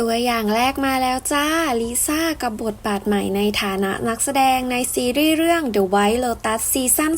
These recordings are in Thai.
ตัวอย่างแรกมาแล้วจ้า ลิซ่ากับบทบาทใหม่ในฐานะนักแสดงในซีรีส์เรื่อง The White Lotus ซีซั่น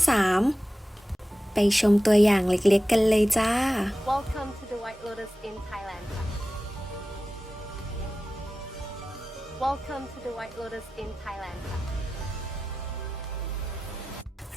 3 ไปชมตัวอย่างเล็กๆกันเลยจ้า Welcome to the White Lotus in Thailand Welcome to the White Lotus in Thailand ค่ะ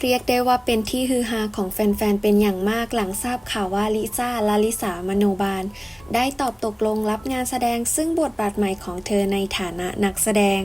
เรียกได้ว่าเป็นที่ฮือฮาของแฟนๆ เป็นอย่างมากหลังทราบข่าวว่าลิซ่าลาลิสามโนบาล ได้ตอบตกลงรับงานแสดงซึ่งบทบาทใหม่ของเธอในฐานะนักแสดง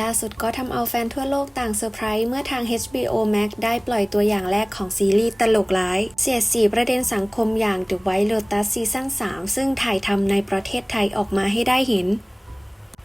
ล่าสุดก็ทำเอาแฟนทั่วโลกต่างเซอร์ไพรส์เมื่อทาง HBO Max ได้ปล่อยตัวอย่างแรกของซีรีส์ตลกร้าย เสียดสีประเด็นสังคมอย่าง The White Lotus ซีซั่น3ซึ่งถ่ายทำในประเทศไทยออกมาให้ได้เห็น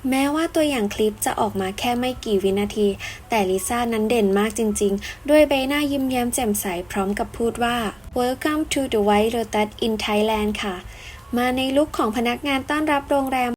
แม้ว่าตัวอย่างคลิปจะออกมาแค่ไม่กี่วินาที แต่ลิซ่านั้นเด่นมากจริงๆ ด้วยใบหน้ายิ้มแย้มแจ่มใสพร้อมกับพูดว่า Welcome to the White Lotus in Thailand ค่ะ มาในลุคของพนักงานต้อนรับโรงแรม